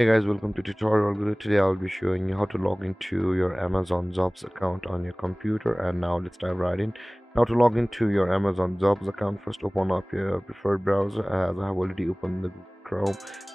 Hey guys, welcome to tutorial. Video. Today I'll be showing you how to log into your Amazon Jobs account on your computer. And now let's dive right in. Now to log into your Amazon Jobs account, first open up your preferred browser. As I have already opened the Chrome.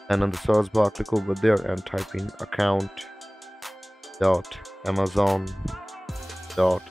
And on the search bar click over there and type in account dot amazon dot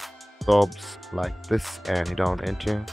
jobs like this. And hit on enter.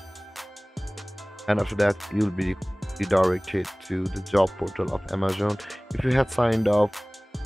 And after that you'll be redirected to the job portal of Amazon. If you had signed up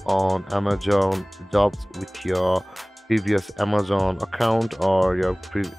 on Amazon jobs with your previous Amazon account or your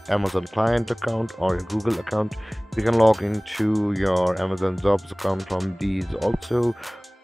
Amazon client account or your Google account, you can log into your Amazon jobs account from these also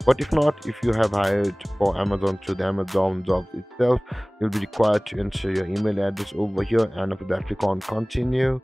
but if not if you have hired for amazon through the amazon jobs itself you'll be required to enter your email address over here and after that click on continue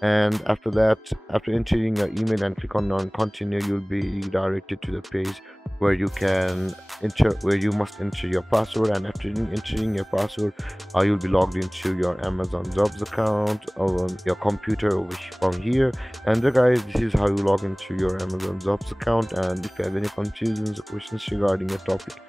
and after that after entering your email and click on on continue you'll be redirected to the page where you can enter where you must enter your password. And after entering your password uh, you'll be logged into your amazon jobs account on your computer over from here. And uh, guys this is how you log into your amazon jobs account. And if you have any confusions or questions regarding the topic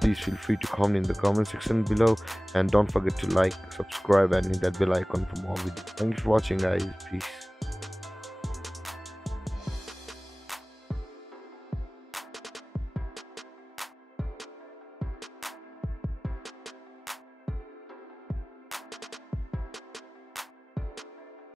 please feel free to comment in the comment section below. And don't forget to like subscribe and hit that bell icon for more videos. Thank you for watching guys. Peace